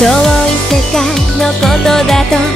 遠い世界のことだと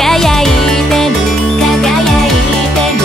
輝いてる輝いてる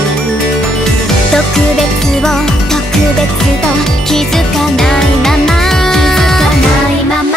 特別を特別と気づかないまま気づかないまま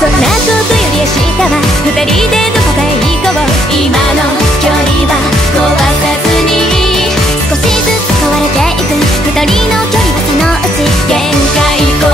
そんなことより明日は二人でどこかへ行こう今の距離は壊さずに少しずつ壊れていく二人の距離はそのうち限界超